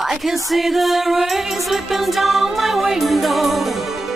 I can see the rain slipping down my window.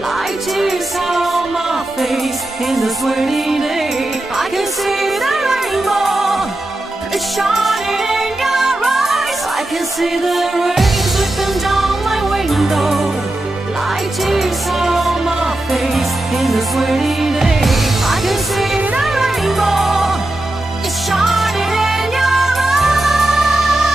Like tears on my face in this sweaty day. I can see the rainbow, it's shining in your eyes. I can see the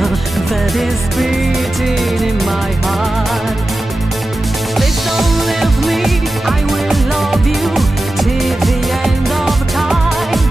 that is beating in my heart. Please don't leave me, I will love you till the end of time.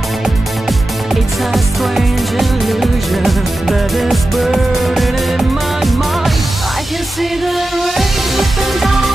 It's a strange illusion that is burning in my mind. I can see the rain slipping down.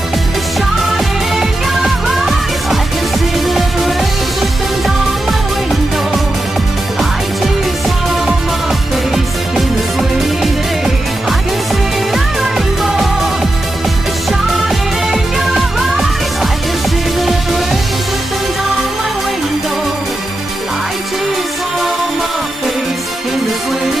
in this way.